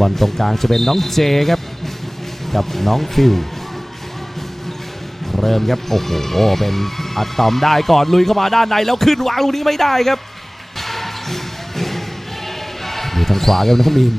บอลตรงกลางจะเป็นน้องเจครับ กับน้องฟิว เริ่มครับโอ้โหเป็นอัดตอมได้ก่อนลุยเข้ามาด้านในแล้วขึ้นวางลูกนี้ไม่ได้ครับอยู่ทางขวาครับน้องมีน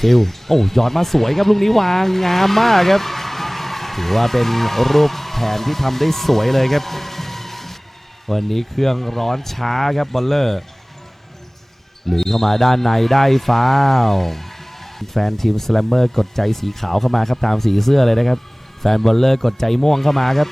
ฟิวโอ้ยอดมาสวยครับลูกนี้วางงามมากครับ ถือว่าเป็นรูปแผนที่ทำได้สวยเลยครับ วันนี้เครื่องร้อนช้าครับบอลเลอร์ หลุยเข้ามาด้านในได้ฟาวแฟนทีมสแลมเมอร์กดใจสีขาวเข้ามาครับตามสีเสื้อเลยนะครับ แฟนบอลเลอร์กดใจม่วงเข้ามาครับ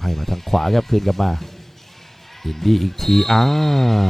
ให้มาทางขวาครับคืนกลับมาอินดี้อีกที อ้า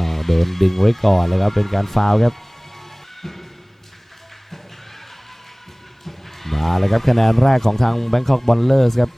วโดนดึงไว้ก่อนแล้วครับเป็นการฟาวครับ มาเลยครับคะแนนแรกของทาง Bangkok b o l l e r s ครับ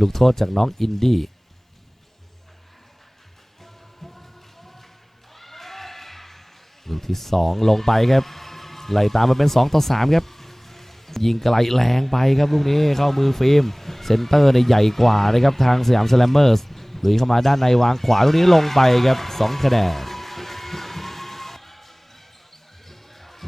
ลูกโทษจากน้องอินดี้ ลูกที่ 2 ลงไปครับไล่ตามมาเป็น 2 ต่อ 3 ครับ ยิงไกลแรงไปครับลูกนี้เข้ามือฟิล์มเซนเตอร์ในใหญ่กว่านะครับทางสยามสแลมเมอร์สลุยเข้ามาด้านในวางขวาลูกนี้ลงไปครับ2คะแนน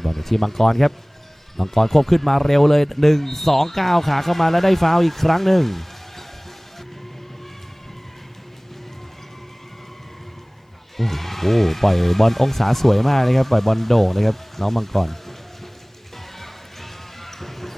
บอลที่มังกรครับมังกรควบขึ้นมาเร็วเลย 1 2 9 ขาเข้ามาแล้วได้ฟาวอีกครั้งหนึ่งโอ้ โหปล่อยบอลองศาสวยมากนะครับปล่อยบอลโด่งนะครับน้องมังกร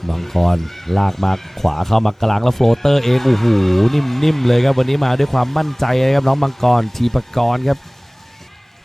มังกรลากมาขวาเข้ามากลางแล้วโฟลเตอร์เองโอ้โหนิ่มๆเลยครับวันนี้มาด้วยความมั่นใจนะครับน้องมังกรทีปกรณ์ครับ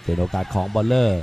เป็นโอกาสของบอลเลอร์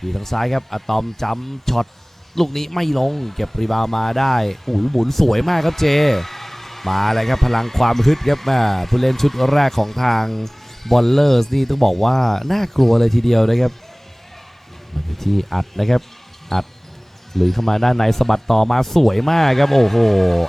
อยู่ทางซ้ายครับอะตอมจัมช็อตลูกนี้ไม่ลงเก็บรีบาวมาได้โอ้โหมุนสวยมากครับเจ มาเลยครับพลังความฮึดครับแม่ผู้เล่นชุดแรกของทาง บอลเลอร์สนี่ต้องบอกว่าน่ากลัวเลยทีเดียวนะครับมาอยู่ที่อัดนะครับ อัดหรือเข้ามาด้านในสะบัดต่อมาสวยมากครับโอ้โห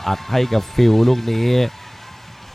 อัดให้กับฟิลลูกนี้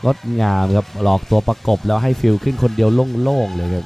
งดงามครับหลอกตัวประกบแล้วให้ฟิลขึ้นคนเดียวโล่งๆเลยครับ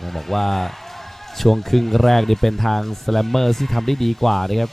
ต้องบอกว่าช่วงครึ่งแรกนี่เป็นทางสแลมเมอร์ที่ทำได้ดีกว่านะครับ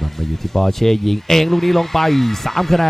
มันมาอยู่ที่ปอเช่ยิงเองลูกนี้ลงไป 3 คะแน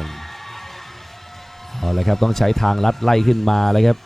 น เอาลยครับต้องใช้ทางลัดไล่ขึ้นมาเลยครับ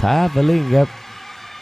ทาเบลลิงครับ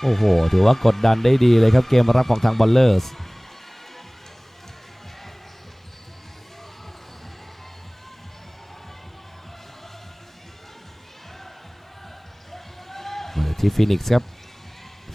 โอ้โห ถือว่ากดดันได้ดีเลยครับเกมรับของทางบอลเลอร์สมาที่ฟินิกส์ครับ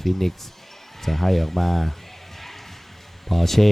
ฟินิกส์จะให้ออกมา ปอเช่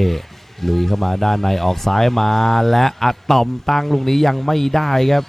ลุยเข้ามาด้านในออกซ้ายมาและอัดต่อมตั้งลูกนี้ยังไม่ได้ครับ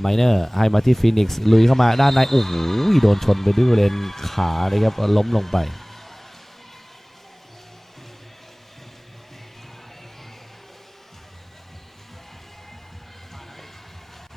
ไมเนอร์ให้มาที่ฟีนิกซ์ลุยเข้ามาด้านในโอ้โหโดนชนไปด้วยเลนขาเลยครับล้มลงไป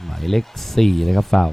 หมายเลข4นะครับฟาว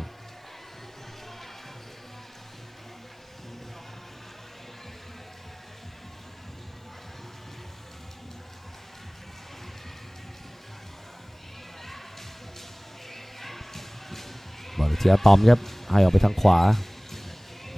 ล์บอลที่อะตอมครับให้ออกไปทางขวา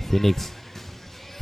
ฟินิกซ์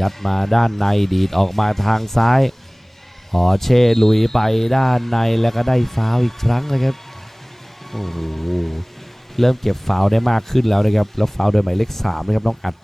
ยัดมาด้านในดีดออกมาทางซ้ายพอเช่ลุยไปด้านในแล้วก็ได้ฟาวอีกครั้งนะครับโอ้โหเริ่มเก็บฟาวได้มากขึ้นแล้วนะครับแล้วฟาวโดยหมายเลข3นะครับน้องอัด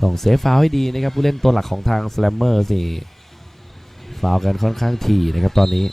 ต้องเซฟฟาวให้ดีนะครับผู้เล่นตัวหลักของทางสแลมเมอร์สิฟาวกันค่อนข้างถี่นะครับตอนนี้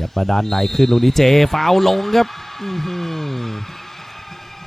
ยัดมาด้านในขึ้นลูกนี้เจฟาวลงครับอือหือ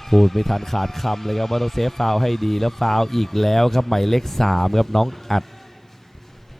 พูดไม่ทันขาดคำเลยครับว่าต้องเซฟฟาวให้ดีแล้วฟาวอีกแล้วครับหมายเลข3ครับน้องอัด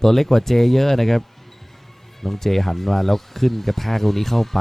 ตัวเล็กกว่าเจเยอะนะครับ น้องเจหันมาแล้วขึ้นกระแทกลูกนี้เข้าไป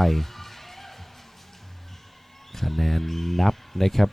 คะแนนนับนะครับ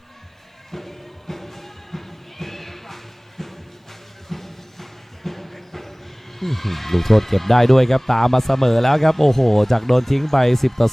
ลูกโทษเก็บได้ด้วยครับตามมาเสมอแล้วครับโอ้โห จากโดนทิ้งไป 10 ต่อ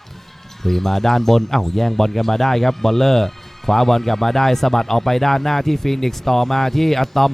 2ลุยมาด้านบนเอ้าแย่งบอลกันมาได้ครับบอลเลอร์ขคว้าบอลกลับมาได้สะบัดออกไปด้านหน้าที่ฟีนิกซ์ต่อมาที่อะตอม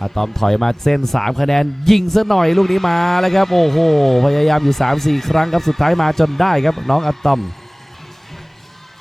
อะตอมถอยมาเส้น 3 คะแนน ยิงซะหน่อยลูกนี้มาแล้วครับ โอ้โห พยายามอยู่ 3-4 ครั้งครับสุดท้ายมาจนได้ครับน้องอะตอม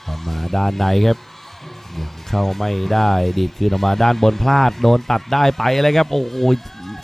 ออกมาด้านในครับยังเข้าไม่ได้ดีดคืนออกมาด้านบนพลาดโดนตัดได้ไปเลยครับ โอ้โห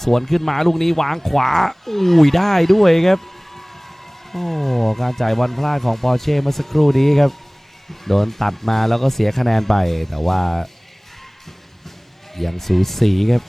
สวนขึ้นมาลูกนี้วางขวาอุ้ยได้ด้วยครับโอ้การจ่ายบอลพลาดของปอร์เช่เมื่อสักครู่นี้ครับ โดนตัดมาแล้วก็เสียคะแนนไปแต่ว่า ยังสูสีครับ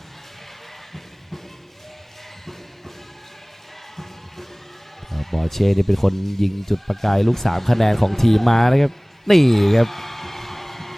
ปอร์เช่นี่เป็นคนยิงจุดประกายลูก 3 คะแนนของทีมมานะครับ นี่ครับ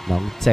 น้องเจ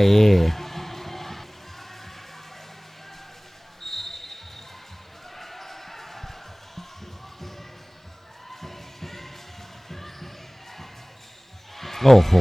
โอ้โห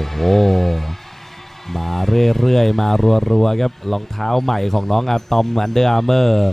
มาเรื่อยๆ มารัวๆครับรองเท้าใหม่ของน้องอะตอมอันเดอร์อาร์เมอร์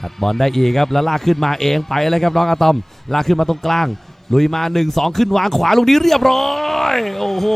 ตัดบอลได้อีกครับแล้วลากขึ้นมาเองไปเลยครับน้องอะตอม ลากขึ้นมาตรงกลาง ลุยมา 1-2 ขึ้นวางขวาลูกนี้เรียบร้อย โอ้โห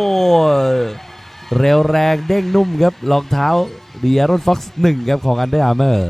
เร็วแรงเด้งนุ่มครับรองเท้าเดียรอนฟ็อกซ์หนึ่งครับของอันเดอร์อาร์เมอร์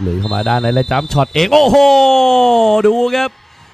หลุยเข้ามาด้านในและจัมช็อตเอง โอ้โห ดูครับ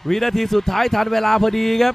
วินาทีสุดท้ายทันเวลาพอดีครับ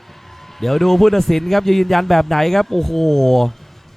เดี๋ยวดูผู้ตัดสินครับจะยืนยันแบบไหนครับ โอ้โห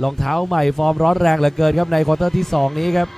รองเท้าใหม่ฟอร์มร้อนแรงเหลือเกินครับในควอเตอร์ที่ 2 นี้ครับ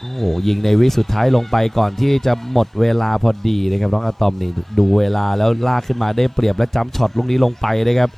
โอ้โหยิงในวิสุดท้ายลงไปก่อนที่จะหมดเวลาพอดีนะครับน้องอะตอมนี่ดูเวลาแล้วลากขึ้นมาได้เปรียบและจัมป์ช็อตลูกนี้ลงไปนะครับ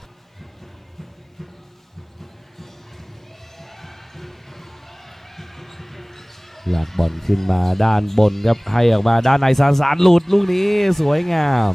หลักบอลขึ้นมาด้านบนครับให้ออกมาด้านในสารสารหลุดลูกนี้สวยงาม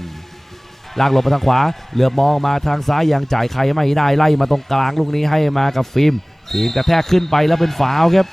ลากหลบมาทางขวาเหลือบมองมาทางซ้ายยังจ่ายใครไม่ได้ไล่มาตรงกลางลูกนี้ให้มากับฟิล์มฟิล์มกระแทกขึ้นไปแล้วเป็นฟาวครับ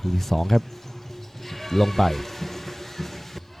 ลูกที่สองครับ ลงไป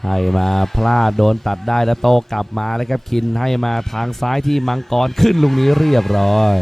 ให้มาพลาดโดนตัดได้แล้วโตกลับมาแล้วครับคินให้มาทางซ้ายที่มังกรขึ้นลูกนี้เรียบร้อย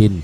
คิน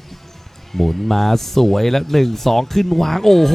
หมุนมาสวยแล้ว1 2 ขึ้นวางโอ้โห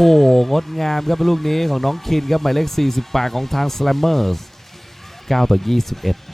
งดงามครับลูกนี้ของน้องคินครับหมายเลข 48 ของทาง Slammers 9 ต่อ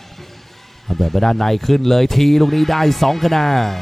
21เอาแบบไปด้านในขึ้นเลยทีลูกนี้ได้ 2 คะแนน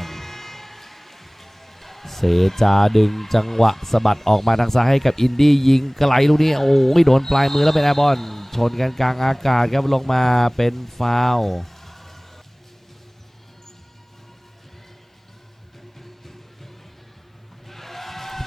เสจาดึงจังหวะสะบัดออกมาทางซ้ายให้กับอินดี้ยิงไกลลูกนี้ โอ้ยโดนปลายมือแล้วเป็นแอร์บอลชนกันกลางอากาศครับลงมาเป็นฟาวล์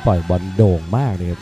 ล่อยบอลโด่งมากเลยครับ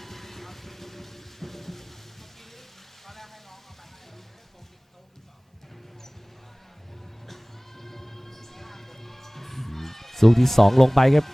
สูงที่ 2 ลงไปครับ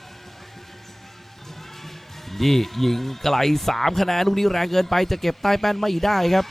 นี่ยิงไกล3คะแนนลูกนี้แรงเกินไปจะเก็บใต้แป้นไม่ได้ครับ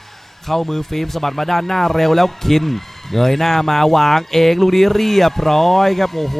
เข้ามือฟิล์มสะบัดมาด้านหน้าเร็วแล้วคิน เงยหน้ามาวางเองลูกนี้เรียบร้อยครับ โอ้โห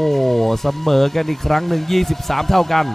เสมอกันอีกครั้งหนึ่ง23 เท่ากัน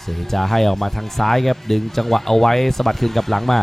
เสจาให้ออกมาทางซ้ายครับดึงจังหวะเอาไว้สะบัดคืนกับหลังมา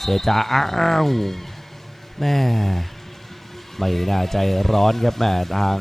เสจาอ้าวแม่ไม่น่าใจร้อนครับแม่ทาง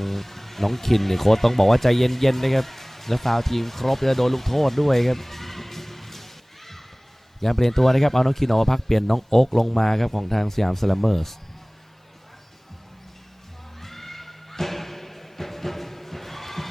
น้องคินเนี่ยโค้ชต้องบอกว่าใจเย็นๆนะครับแล้วฟาวทีมครบจะโดนลูกโทษด้วยครับการเปลี่ยนตัวนะครับเอาน้องคินออกมาพักเปลี่ยนน้องโอ๊กลงมาครับของทางสยามสแลมเมอร์ส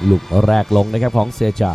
ลูกแรกลงนะครับของเซจา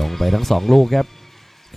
ลงไปทั้ง 2 ลูกครับ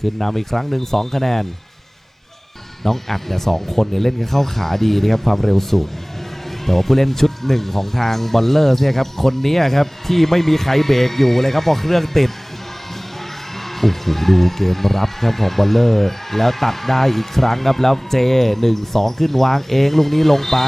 ขึ้นนำอีกครั้งหนึ่ง2คะแนน น้องอัดเนี่ยสองคนเนี่ยเล่นกันเข้าขาดีนะครับความเร็วสูง แต่ว่าผู้เล่นชุดหนึ่งของทางบอลเลอร์เนี่ยครับคนนี้ครับที่ไม่มีใครเบรกอยู่เลยครับพอเครื่องติดโอ้โหดูเกมรับครับของบอลเลอร์ แล้วตัดได้อีกครั้งครับแล้วเจ1 2 ขึ้นวางเองลูกนี้ลงไป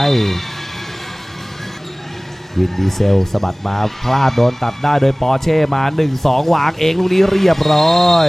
วินดีเซลสะบัดมาพลาดโดนตัดได้โดยปอร์เช่มา 1-2 วางเองลูกนี้เรียบร้อย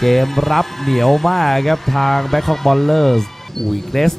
เกมรับเหนียวมากครับทางแบ็คฮอกบอลเลอร์อุ้ยเกรส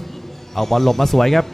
เอาบอลหลบมาสวยครับ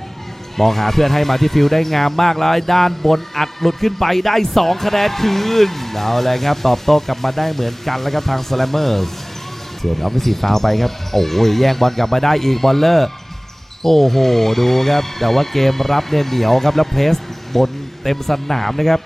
มองหาเพื่อนให้มาที่ฟิลได้งามมากแล้วด้านบนอัดหลุดขึ้นไปได้ 2 คะแนนคืนเอาเลยครับตอบโต้กลับมาได้เหมือนกันแล้วครับทางสแลมเมอร์สส่วนออฟฟิศฟาวไปครับ โอ้ยแย่งบอลกลับมาได้อีกบอลเลอร์ โอ้โห ดูครับ แต่ว่าเกมรับเนี่ยเหนียวครับ แล้วเพรสบนเต็มสนามนะครับ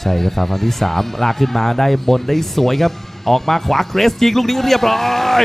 ใช่ครับฟาวครั้งที่ 3 ลากขึ้นมาได้บนได้สวยครับ ออกมาขวาเกรสยิงลูกนี้เรียบร้อย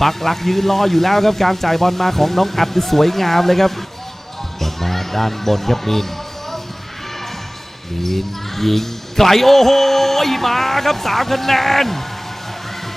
ปักหลักยืนรออยู่แล้วครับการจ่ายบอลมาของน้องอัดที่สวยงามเลยครับบอลมาด้านบนครับมีนมีนยิงไกลโอ้โหมาครับ3คะแนน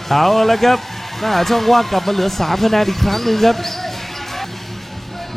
เอาแล้วครับหน้าช่องว่างกลับมาเหลือ3คะแนนอีกครั้งหนึ่งครับ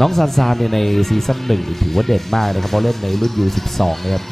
น้องซานซานเนี่ยในซีซั่นหนึ่งถือว่าเด่นมากนะครับเพราะเล่นในรุ่น U12 นะครับ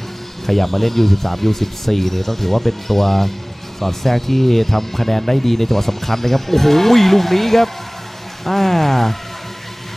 ขยับมาเล่น U13 U14 เนี่ยต้องถือว่าเป็นตัวสอดแทรกที่ทำคะแนนได้ดีในจังหวะสำคัญนะครับโอ้โหลูกนี้ครับอ่า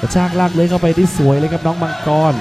กระชากลากเลยเข้าไปที่สวยเลยครับน้องมังกร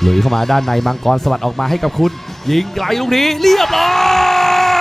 หลุยเข้ามาด้านในมังกรสวัสดออกมาให้กับคุณ ยิงไกลลูกนี้เรียบร้อ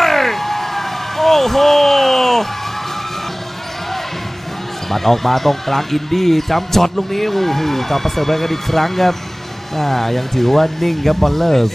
ยโอ้โห บาดออกมาตรงกลางอินดี้จำช็อตลูกนี้โอ้โหกลับมาเสิร์ฟได้กันอีกครั้งครับอ่ายังถือว่านิ่งครับบอลเลอร์ส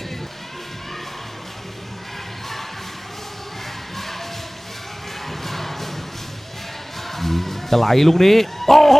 ยิงไกลลูกนี้ โอ้โห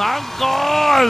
มังกร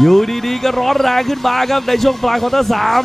อยู่ดีๆก็ร้อนแรงขึ้นมาครับในช่วงปลายควอเตอร์สาม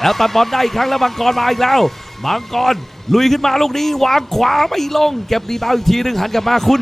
แล้วตัดบอลได้อีกครั้งแล้วมังกรมาอีกแล้วมังกรลุยขึ้นมาลูกนี้วางขวาไม่ลง เก็บดีบาวอีกทีหนึ่งหันกลับมาคุณ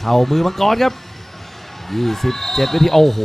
เข่ามือมังกรครับ 27วิธีโอ้โห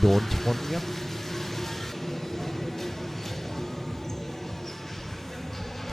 โดนชนครับ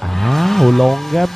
อ้าวลงครับ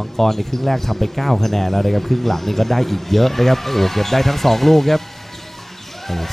มังกรในครึ่งแรกทำไป 9 คะแนนแล้วนะครับครึ่งหลังนี่ก็ได้อีกเยอะนะครับโอ้โหเก็บได้ทั้ง 2 ลูกครับ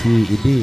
ที่อินดี้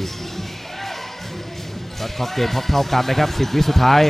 ช็อตคอกเกมพบเท่ากันนะครับ 10 วิสุดท้าย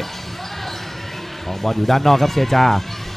ออกบอลอยู่ด้านนอกครับเซจา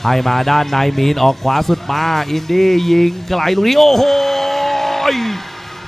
ให้มาด้านในมีนออกขวาสุดมา อินดี้ยิงไกลลูกนี้โอ้โห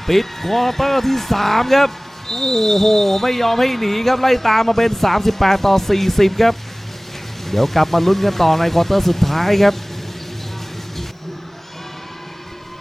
ปิดควอเตอร์ที่ 3 ครับ โอ้โห ไม่ยอมให้หนีครับ ไล่ตามมาเป็น 38 ต่อ 40 ครับ เดี๋ยวกลับมาลุ้นกันต่อในควอเตอร์สุดท้ายครับ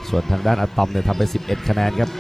ส่วนทางด้านอะตอมเนี่ยทำไป 11 คะแนนครับ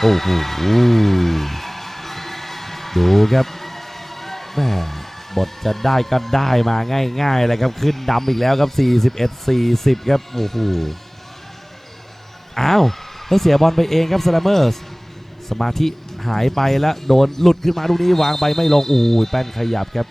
โอ้โหดูครับแม่บทจะได้ก็ได้มาง่ายๆเลยครับขึ้นนำอีกแล้วครับ 41 40 ครับโอ้โหอ้าวแล้วเสียบอลไปเองครับสแลมเมอร์สสมาธิ หายไปแล้วโดนหลุดขึ้นมาลูกนี้วางไปไม่ลงอู้ยแป้นขยับครับ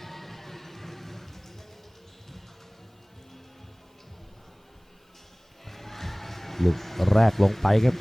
ลูกแรกลงไปครับ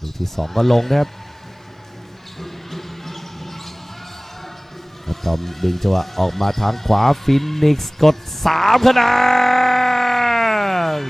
ลูกที่ 2 ก็ลงนะครับ อะตอมดึงจังหวะออกมาทางขวาฟินิกส์กด 3 คะแนน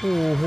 โอ้โห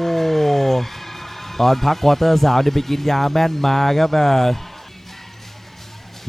ตอนพักควอเตอร์สาวเนี่ยไปกินยาแม่นมาครับอะ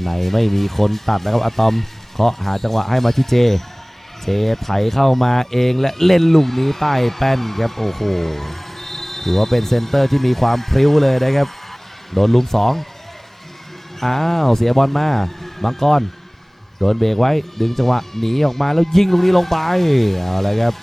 ในไม่มีคนตัดนะครับอะตอมเคาะหาจังหวะให้มาที่เจ เจไถเข้ามาเองและเล่นลูกนี้ใต้แป้นครับโอ้โหถือว่าเป็นเซนเตอร์ที่มีความพริ้วเลยนะครับ โดนลุมสองอ้าว เสียบอลมา มังกร โดนเบรกไว้ดึงจังหวะหนีออกมาแล้วยิงลูกนี้ลงไปเอาละครับ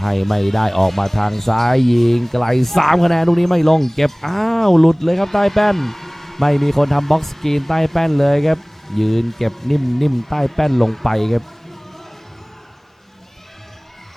ให้ไม่ได้ออกมาทางซ้ายยิงไกล3คะแนนลูกนี้ไม่ลง เก็บอ้าวหลุดเลยครับใต้แป้น ไม่มีคนทำบ็อกซ์สกรีนใต้แป้นเลยครับ ยืนเก็บนิ่มๆใต้แป้นลงไปครับ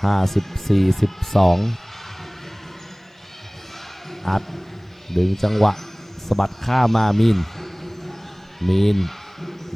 54 12 อัดดึงจังหวะสะบัดข้ามามีน มีน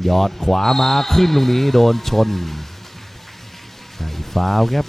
ยอดขวามาขึ้นตรงนี้โดนชนไก่ฟาวครับ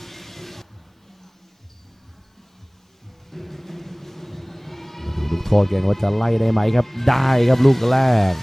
ดูลูกโทษกันว่าจะไล่ได้ไหมครับ ได้ครับลูกแรก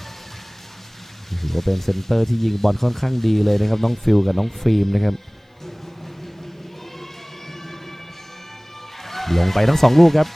ถือว่าเป็นเซนเตอร์ที่ยิงบอลค่อนข้างดีเลยนะครับ น้องฟิลกับน้องฟิล์มนะครับ ลงไปทั้งสองลูกครับ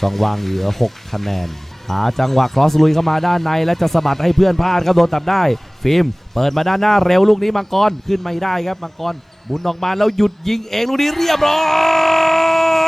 ช่องวางเหลือ 6 คะแนน หาจังหวะครอสลุยเข้ามาด้านในและจะสะบัดให้เพื่อนพลาดครับโดนตัดได้ ฟิล์มเปิดมาด้านหน้าเร็วลูกนี้มังกรขึ้นไม่ได้ครับมังกรหมุนออกมาแล้วหยุดยิงเองลูกนี้เรียบร้อ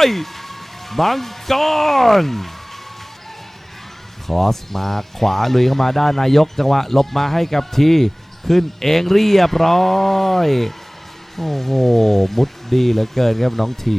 ยมังกรคอสมาขวาลุยเข้ามาด้านนายกจังหวะหลบมาให้กับทีขึ้นเองเรียบร้อยโอ้โหมุดดีเหลือเกินครับน้องที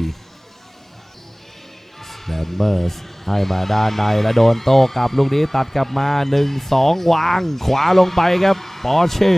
แลมเมอร์ ให้มาด้านในแล้วโดนโต้กลับลูกนี้ตัดกลับมา 1 2 วาง ขวาลงไปครับ ปอเช่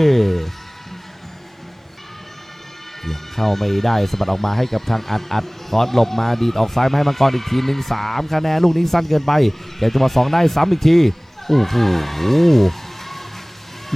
ยังเข้าไม่ได้สะบัดออกมาให้กับทางอัดอัดคอสหลบมาดีดออกซ้ายมาให้มังกรอีกทีหนึ่งสามคะแนนลูกนี้สั้นเกินไปเก็บจังหวะสองได้ซ้ำอีกทีโอ้โห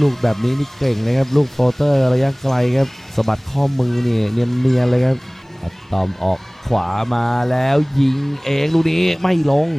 ลูกแบบนี้นี่เก่งเลยครับ ลูกโฟเตอร์ระยะไกลครับสะบัดข้อมือนี่เนียนๆเลยครับอะตอมออก ขวามาแล้วยิงเองลูกนี้ไม่ลง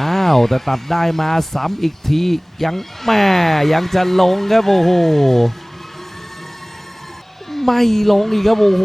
อ้าวแต่ตัดได้มาซ้ำอีกที ยังแม่ยังจะลงครับโอ้โหไม่ลงอีกครับโอ้โห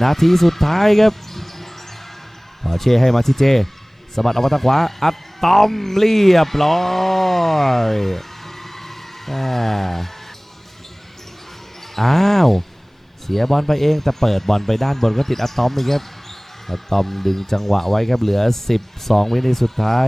นาทีสุดท้ายครับพอเช่ให้มาที่เจสบัดออกมาทางขวาอัดตอมเรียบร้อยอ่าอ้าว เสียบอลไปเองแต่เปิดบอลไปด้านบนก็ติดอะตอมอีกครับอะตอมดึงจังหวะไว้ครับเหลือ 12 วินาทีสุดท้าย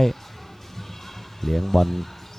เลี้ยงบอล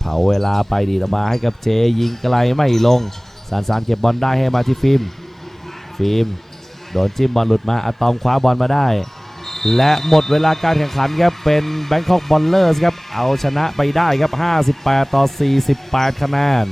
เผาเวลาไปดีดออกมาให้กับเจยิงไกลไม่ลง สารสารเก็บบอลได้ให้มาที่ฟิล์มฟิล์มโดนจิ้มบอลหลุดมาอะตอมคว้าบอลมาได้ และหมดเวลาการแข่งขันครับเป็นแบงคอกบอลเลอร์สครับเอาชนะไปได้ครับ 58 ต่อ 48 คะแนน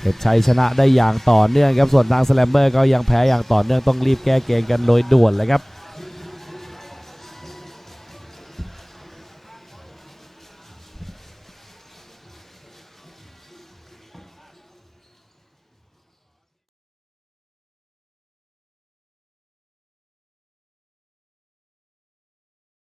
เก็บชัยชนะได้อย่างต่อเนื่องครับส่วนทางสแลมเบอร์ก็ยังแพ้อย่างต่อเนื่องต้องรีบแก้เกมกันโดยด่วนเลยครับ